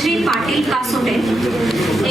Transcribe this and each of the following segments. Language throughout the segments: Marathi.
भाग्यश्री पाटील कासोटे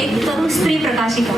एक तरुण स्त्री प्रकाशिका.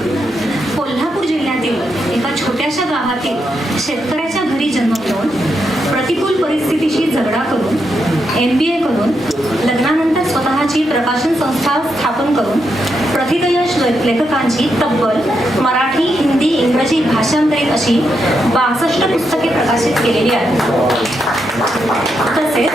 कोल्हापूर जिल्ह्यातील एका छोट्याशा गावातील शेतकऱ्याच्या घरी जन्म घेऊन प्रतिकूल परिस्थितीशी झगडा करून एम बी ए करून लग्नानंतर स्वतःची प्रकाशन संस्था स्थापन करून प्रथितयश लेखकांची तब्बल मराठी हिंदी इंग्रजी भाषांतरित अशी बासष्ट पुस्तके प्रकाशित केलेली आहेत. तसेच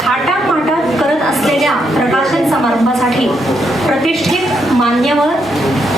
थाटामाटात करत प्रकाशन समारंभासाठी प्रतिष्ठित मान्यवर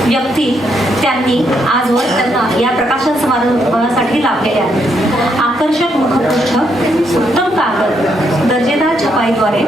व्यक्ती त्यांनी आजवर त्यांना या प्रकाशन समारंभासाठी लाभलेल्या आहेत. आकर्षक मुखपृष्ठ उत्तम कागद दर्जेदार छपाईद्वारे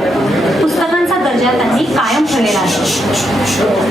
पुस्तकांचा दर्जा त्यांनी कायम ठेवलेला आहे.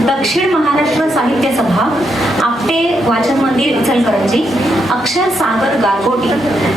दक्षिण महाराष्ट्र साहित्य सभा वाचन मंदिर इचलकरंजी अक्षर सागर गारगोटी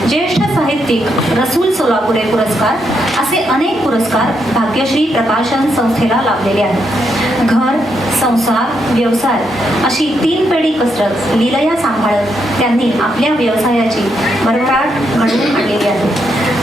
ज्येष्ठ साहित्यिक रसूल सोलापुरे पुरस्कार असे अनेक पुरस्कार भाग्यश्री प्रकाशन संस्थेला लाभलेले आहेत. घर संसार व्यवसाय अशी तीन पेढी कसरत लिलया सांभाळत त्यांनी आपल्या व्यवसायाची भरभराट घडवून आणलेली आहे.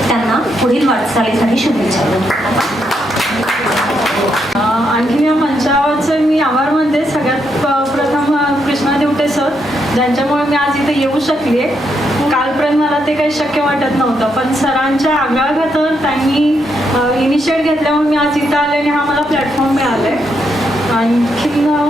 त्यांना पुढील वाटचालीसाठी शुभेच्छा आणखी या मंचावरचं मी आभार म्हणते सगळ्यात ज्यांच्यामुळे मी आज इथे येऊ शकले कालपर्यंत मला ते काही शक्य वाटत नव्हतं. पण सरांच्या आग्रहाखातर त्यांनी इनिशिएट घेतल्यामुळे मी आज इथं आले आणि हा मला प्लॅटफॉर्म मिळाला आहे आणखीन अ,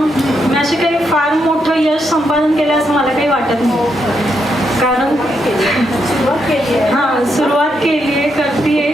मी असे काही फार मोठं यश संपादन केलं असं मला काही वाटत नाही. कारण हां सुरुवात केली आहे करते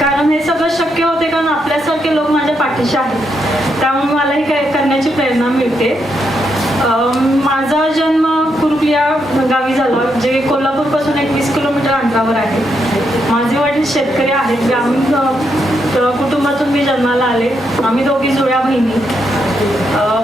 कारण हे सगळं शक्य होते कारण आपल्यासारखे लोक माझ्या पाठीशी आहेत. त्यामुळे मलाही काय करण्याची प्रेरणा मिळते अं, माझा जन्म कुरुप या गावी झालं जे कोल्हापूरपासून एकवीस किलोमीटर अंतरावर आहे. माझे वडील शेतकरी आहेत ग्रामीण कुटुंबातून मी जन्माला आले. आम्ही दोघी जुळ्या बहिणी.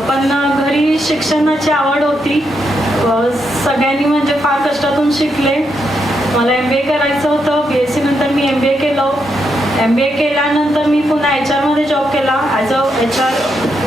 पण घरी शिक्षणाची आवड होती. सगळ्यांनी म्हणजे फार कष्टातून शिकले. मला एम बी ए करायचं होतं. बी एस सी नंतर मी एम बी ए केलं. एम बी ए केल्यानंतर मी पुन्हा एच आरमध्ये जॉब केला. ॲज अ एच आर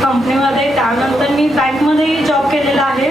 कंपनीमध्ये त्यानंतर मी बँकमध्येही जॉब केलेला आहे.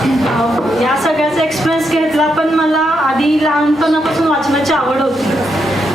अं, या सगळ्याचा एक्सपिरियन्स घेतला पण मला आधी लहानपणापासून वाचनाची आवड होती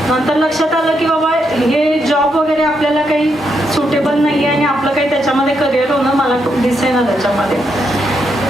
नंतर लक्षात आलं की बाबा हे जॉब वगैरे आपल्याला काही सुटेबल नाही आहे आणि आपलं काही त्याच्यामध्ये करिअर होणं मला दिसेना त्याच्यामध्ये.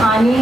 आणि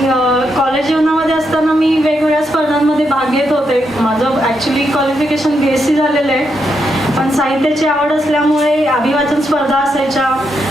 कॉलेज जीवनामध्ये असताना मी वेगवेगळ्या स्पर्धांमध्ये भाग घेत होते. माझं actually qualification B S C झालेलं आहे. पण साहित्याची आवड असल्यामुळे अभिवाचन स्पर्धा असायच्या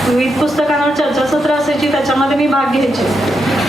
विविध पुस्तकांवर चर्चासत्र असायची त्याच्यामध्ये मी भाग घ्यायचे.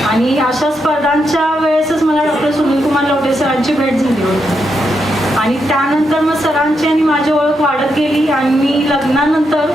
आणि अशा स्पर्धांच्या वेळेसच मला डॉक्टर सुनील कुमार लोटे सरांची भेट झाली होती. आणि त्यानंतर मग सरांची आणि माझी ओळख वाढत गेली आणि मी लग्नानंतर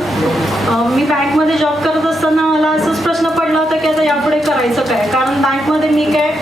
मी बँकमध्ये जॉब करत असताना मला असंच प्रश्न पडला होता की आता यापुढे करायचं काय? कारण बँकमध्ये मी काय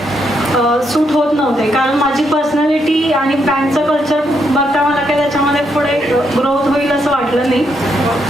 सूट होत नव्हते. कारण माझी पर्सनॅलिटी आणि बँकचं कल्चर बघता मला काय त्याच्यामध्ये पुढे ग्रोथ होईल असं वाटलं नाही.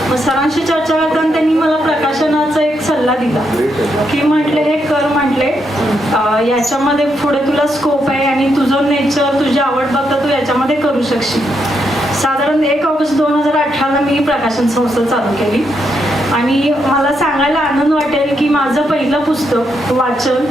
मग सरांशी चर्चा करताना त्यांनी मला प्रकार सल्ला दिला. की म्हटले हे कर म्हटले. याच्यामध्ये पुढे तुला स्कोप आहे आणि तुझं नेचर तुझी आवड बघता तू याच्यामध्ये करू शकशील. साधारण एक ऑगस्ट दोन हजार अठराला मी प्रकाशन संस्था चालू केली. आणि मला सांगायला आनंद वाटेल की माझं पहिलं पुस्तक वाचन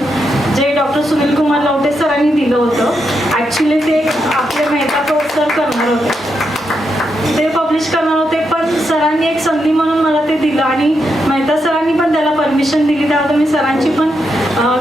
जे डॉक्टर सुनील कुमार लवटे सरांनी दिलं होतं. ॲक्च्युली ते आपले मेहता सर करणार होते ते पब्लिश करणार होते पण सरांनी एक संधी म्हणून मला ते दिलं आणि मेहता सरांनी पण त्याला परमिशन दिली त्यावर मी सरांची पण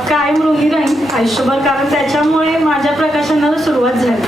कायम ऋणी राहीन आयुष्यभर. कारण त्याच्यामुळे माझ्या प्रकाशनाला सुरुवात झाली.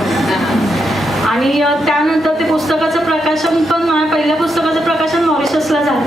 आणि त्यानंतर ते पुस्तकाचं प्रकाशन पण माझ्या पहिल्या पुस्तकाचं प्रकाशन मॉरिशसला झालं.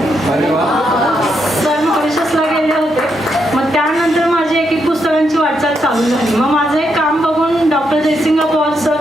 सर मॉरिशसला गेले होते. मग त्यानंतर माझी एक एक पुस्तकांची वाटचाल चालू झाली. मग माझं एक काम बघून डॉक्टर जयसिंग पवार सर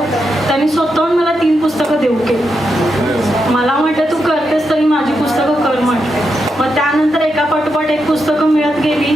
त्यांनी स्वतःहून मला तीन पुस्तकं देऊ केली मला म्हटलं तू करतेस तरी माझी पुस्तकं कर म्हटले मग त्यानंतर एका पाठोपाठ एक पुस्तकं मिळत गेली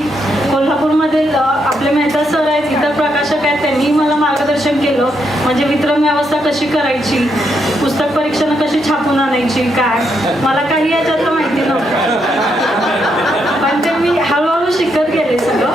कोल्हापूरमध्ये अ, आपले सर आहेत इतर प्रकाशक आहेत त्यांनी मला मार्गदर्शन केलं. म्हणजे वितरण व्यवस्था कशी करायची? पुस्तक परीक्षण कशी छापून आणायची? काय? मला काही याच्यातलं माहिती नव्हतं पण ते मी हळूहळू शिकत गेले सगळं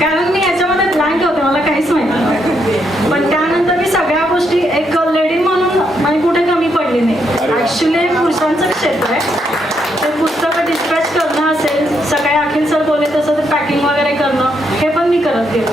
कारण मी याच्यामध्ये ब्लँक होते मला काहीच माहिती नव्हतं पण त्यानंतर मी सगळ्या गोष्टी एक लेडी म्हणून म्हणजे कुठे कमी पडली नाही ॲक्च्युली हे पुरुषांचं क्षेत्र आहे ते पुस्तकं डिस्पॅच करणं असेल सकाळी अखिल सर बोलले तसं ते पॅकिंग वगैरे करणं हे पण मी करत गेलो.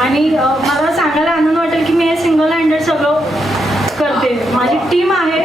आणि मला सांगायला आनंद वाटेल की मी हे सिंगल हँडर्ड सगळं करते. माझी टीम आहे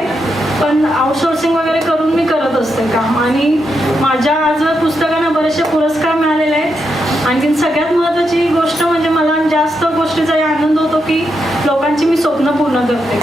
पण आउटसोर्सिंग वगैरे करून मी करत असते काम. आणि माझ्या आज पुस्तकांना बरेचसे पुरस्कार मिळालेले आहेत. आणखीन सगळ्यात महत्त्वाची गोष्ट म्हणजे मला जास्त गोष्टीचा आनंद होतो की लोकांची मी स्वप्न पूर्ण करते.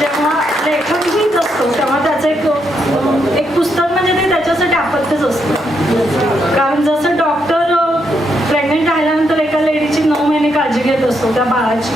जेव्हा लेखक मीच असतो तेव्हा त्याचं एक एक पुस्तक म्हणजे ते त्याच्यासाठी आपत्तीच असतं. काळजी घेत असतो त्या बाळाची.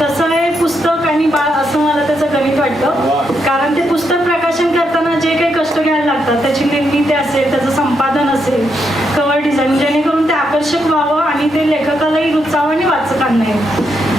तसं हे पुस्तक आणि बाळ असं मला त्याचं गणित वाटतं. कारण ते पुस्तक प्रकाशन करताना जे काही कष्ट घ्यायला लागतात त्याची निर्मिती असेल त्याचं संपादन असेल कवर डिझाईन जेणेकरून ते आकर्षक व्हावं आणि ते लेखकालाही रुचावं आणि वाचकांना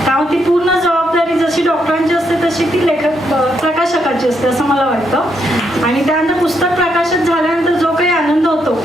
त्यामुळे ती पूर्ण जबाबदारी जशी डॉक्टरांची असते तशी ती लेखक प्रकाशकाची असते असं मला वाटतं. आणि त्यानंतर पुस्तक प्रकाशित झाल्यानंतर जो काही आनंद होतो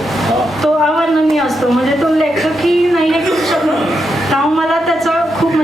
तो अवर्णनीय असतो. म्हणजे तो लेखकही नाही आहे करू शकत त्यामुळे मला त्याचा खूप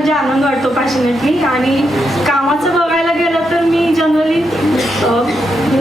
म्हणजे आनंद वाटतो पॅशनेटली आणि कामाचं बघायला गेलं तर मी जनरली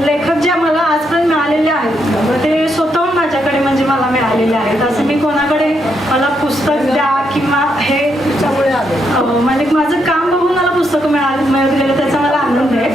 लेखक जे मला आजपर्यंत मिळालेले आहेत ते स्वतःहून माझ्याकडे म्हणजे मला मिळालेले आहेत. असं मी कोणाकडे मला पुस्तक द्या किंवा हे म्हणजे माझं काम बघून मला पुस्तकं मिळाली मिळत गेलं त्याचा मला आनंद आहे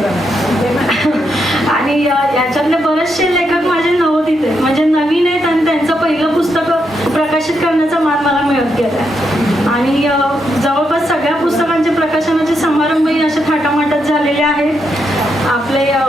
आणि अ, याच्यातले बरेचसे लेखक माझे नवोदित आहेत म्हणजे नवीन आहेत आणि त्यांचं पहिलं पुस्तक प्रकाशित करण्याचा मान मला मिळत गेला आणि अ, जवळपास सगळ्या पुस्तकांचे प्रकाशनाचे समारंभही असे थाटामाटात झालेले आहेत आपले अ,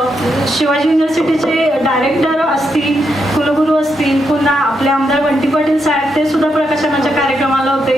शिवाजी युनिव्हर्सिटीचे डायरेक्टर असतील कुलगुरू असतील पुन्हा आपले आमदार बंटी पाटील साहेब ते सुद्धा प्रकाशनाच्या कार्यक्रमाला होते.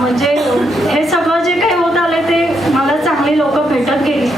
म्हणजे हे सगळं जे काही होत आले ते मला चांगली लोक भेटत गेली.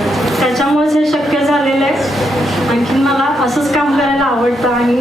त्याच्यामुळेच हे शक्य झालेलं आहे. आणखीन मला असंच काम करायला आवडतं आणि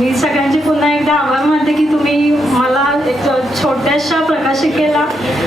मी सगळ्यांचे पुन्हा एकदा आभार मानते की तुम्ही मला एक छोट्याशा प्रकाशिकेला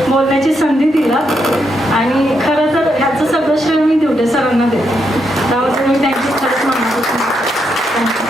बोलण्याची संधी दिला आणि खरं तर ह्याचं सगळं श्रेय मी दिवटे सरांना देते त्याबद्दल मी त्यांची खरंच मनापासून थँक्यू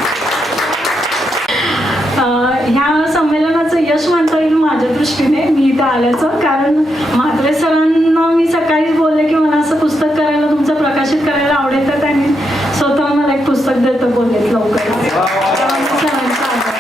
अं, ह्या संमेलनाचं यश म्हणता येईल माझ्या दृष्टीने मी इथं आल्याचं. कारण म्हात्रे सरांना मी सकाळीच बोलले की मला असं पुस्तक करायला तुमचं प्रकाशित करायला आवडेल तर त्यांनी स्वतः मला एक पुस्तक देतं बोललेत लवकर. त्यामुळे सरांचा आभार.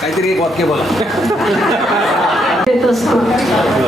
काहीतरी एक वाक्य बोला. देत असतो.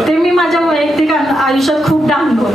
ते मी माझ्या वैयक्तिक आयुष्यात खूप डांबलो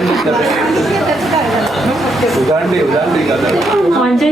दे. उदाहरण दे एखादं. उदाहरण दे उदाहरण दे एखादं. म्हणजे